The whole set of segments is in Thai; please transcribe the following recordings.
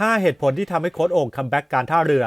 5 เหตุผลที่ทำให้โค้ดโอ่งคัมแบ็กการท่าเรือ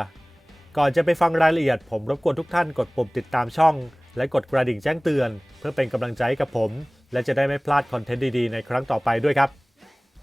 ก่อนจะไปฟังรายละเอียดผมรบกวนทุกท่านกดปุ่มติดตามช่อง และกดกระดิ่งแจ้งเตือน เพื่อเป็นกำลังใจกับผม และจะได้ไม่พลาดคอนเทนต์ดีๆในครั้งต่อไปด้วยครับ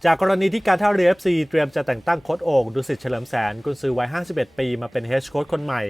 จากกรณีที่การท่าเรือ FC เตรียมจะแต่งตั้งโค้ดโอ่งดุสิตเฉลิมแสนกุนซือวัย 51 ปี มาเป็นเฮดโค้ดคนใหม่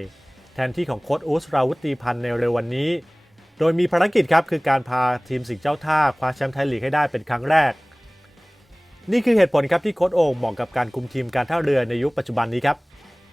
แทนที่ของโค้ดอูสราวุตีพันธ์ในเร็ววันนี้ โดยมีภารกิจครับคือการพาทีมสิงห์เจ้าท่าคว้าแชมป์ไทยลีกให้ได้เป็นครั้งแรก นี่คือเหตุผลครับที่โค้ดโอ่งเหมาะกับการคุมทีมการท่าเรือในยุคปัจจุบันนี้ครับ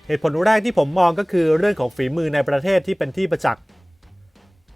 เหตุผลแรกที่ผมมองก็คือเรื่องของฝีมือในประเทศที่เป็นที่ประจักษ์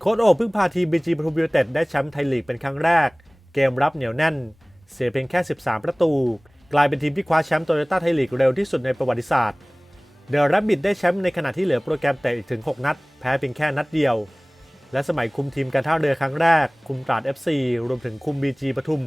โค้ดโอ่งเพิ่งพาทีมบีจีปทุมยูเต็ดได้แชมป์ไทยลีกเป็นครั้งแรก เกมรับเหนียวแน่น เสียเพียงแค่ 13 ประตู กลายเป็นทีมที่คว้าแชมป์โตโยต้าไทยลีกเร็วที่สุดในประวัติศาสตร์ เดอะแรบบิทได้แชมป์ในขณะที่เหลือโปรแกรมเตะอีกถึง 6 นัด แพ้เพียงแค่นัดเดียว และสมัยคุมทีมการท่าเรือครั้งแรก คุมตราด FC รวมถึงคุม BG ปทุม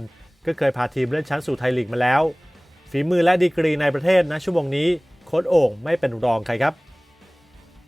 ก็เคยพาทีมเล่นชั้นสู่ไทยลีกมาแล้ว ฝีมือและดีกรีในประเทศนะชั่วโมงนี้โค้ดโอ่งไม่เป็นรองใครครับ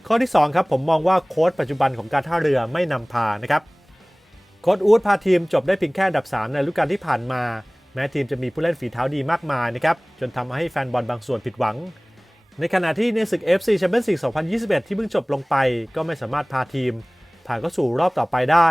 ข้อที่2ครับผมมองว่าโค้ดปัจจุบันของการท่าเรือไม่นำพานะครับโค้ดอูดพาทีมจบได้เพียงแค่อันดับ 3 ในฤดูกาลที่ผ่านมา แม้ทีมจะมีผู้เล่นฝีเท้าดีมากมายนะครับจนทำให้แฟนบอลบางส่วนผิดหวัง ในขณะที่ในศึก FC Champions League 2021 ที่เพิ่งจบลงไป ก็ไม่สามารถพาทีม ผ่านเข้าสู่รอบต่อไปได้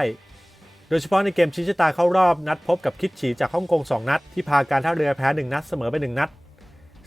โดยเฉพาะในเกมชี้ชะตาเข้ารอบนัดพบกับคิดฉีจากฮ่องกง 2 นัด ที่พาการท่าเรือแพ้ 1 นัดเสมอไป 1 นัด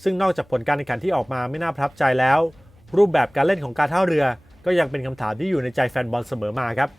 ซึ่งนอกจากผลการแข่งขันที่ออกมาไม่น่าประทับใจแล้ว รูปแบบการเล่นของการท่าเรือก็ยังเป็นคำถามที่อยู่ในใจแฟนบอลเสมอมาครับ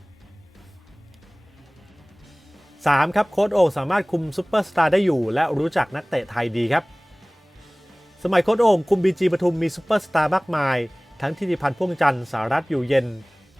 3. ครับโค้ดโอ่งสามารถคุมซูเปอร์สตาร์ได้อยู่ และรู้จักนักเตะไทยดีครับ สมัยโค้ดโอ่งคุมบีจีปทุมมีซูเปอร์สตาร์มากมาย ทั้งทิติพันธ์พ่วงจันทร์สารัตอยู่เย็น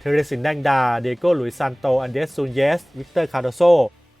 เทเรสินแดงดา เดโก้หลุยซานโต อันเดสซูนเยส วิกเตอร์คาร์โดโซ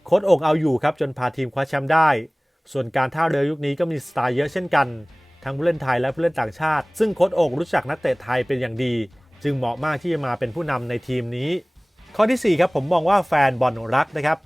โค้ดองเอาอยู่ครับจนพาทีมคว้าแชมป์ได้ ส่วนการท่าเรือยุคนี้ก็มีสไตล์เยอะเช่นกัน ทั้งผู้เล่นไทยและผู้เล่นต่างชาติ ซึ่งโค้ดองรู้จักนักเตะไทยเป็นอย่างดี จึงเหมาะมากที่จะมาเป็นผู้นำในทีมนี้ ข้อทีสี่4ครับผมมองว่าแฟนบอลรักนะครับ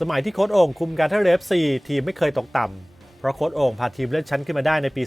สมัยที่โค้ดองคุมการท่าเรือ FC ทีมไม่เคยตกต่ำเพราะโค้ดองพาทีมเลื่อนชั้นขึ้นมาได้ในปี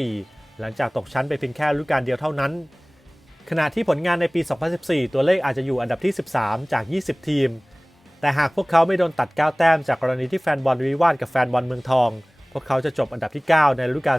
2014 หลังจากตกชั้นไปเพียงแค่ฤดูกาลเดียวเท่านั้น ขณะที่ผลงานในปี 2014 ตัวเลขอาจจะอยู่อันดับที่ 13 จาก 20 ทีม แต่หากพวกเขาไม่โดนตัด 9 แต้มจากกรณีที่แฟนบอลวิวาทกับแฟนบอลเมืองทอง พวกเขาจะจบอันดับที่ 9 ในฤดูกาล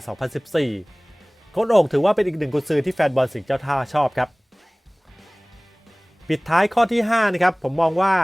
2014 โค้ดโอ่งถือว่าเป็นอีกหนึ่งกุญซือที่แฟนบอลสิงห์เจ้าท่าชอบครับ ปิดท้ายข้อที่ 5 นะครับ ผมมองว่า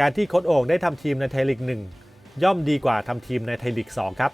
การที่โค้ดโอ่งได้ทำทีมในไทยลีก 1 ย่อมดีกว่าทำทีมในไทยลีก 2 ครับ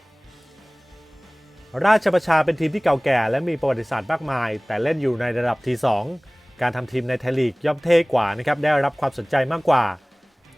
ราชประชาเป็นทีมที่เก่าแก่และมีประวัติศาสตร์มากมาย แต่เล่นอยู่ในระดับที2การทำทีมในไทยลีกย่อมเท่กว่านะครับได้รับความสนใจมากกว่า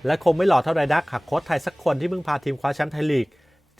และคงไม่หล่อเท่าไรดักหากโค้ชไทยสักคนที่เพิ่งพาทีมคว้าแชมป์ไทยลีก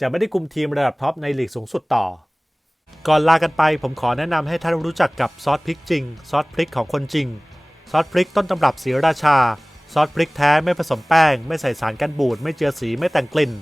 จะไม่ได้คุมทีมระดับท็อปในลีกสูงสุดต่อ ก่อนลากันไปผมขอแนะนำให้ท่านรู้จักกับซอสพริกจริงซอสพริกของคนจริงซอสพริกต้นตำรับศรีราชา ซอสพริกแท้ไม่ผสมแป้ง ไม่ใส่สารกันบูด ไม่เจือสีไม่แต่งกลิ่น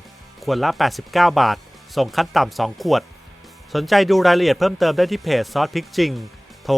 ขวดละ 89 บาท ส่งขั้นต่ำ2ขวด สนใจดูรายละเอียดเพิ่มเติมได้ที่เพจซอสพริกจริง โทร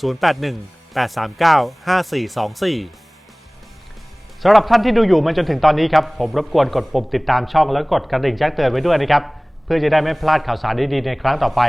081 839 5424 สำหรับท่านที่ดูอยู่มาจนถึงตอนนี้ครับ ผมรบกวนกดปุ่มติดตามช่องแล้วกดกระดิ่งแจ้งเตือนไว้ด้วยนะครับ เพื่อจะได้ไม่พลาดข่าวสารดีๆในครั้งต่อไป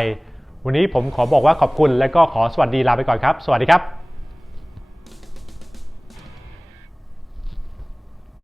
วันนี้ผมขอบอกว่าขอบคุณและก็ขอสวัสดีลาไปก่อนครับ สวัสดีครับ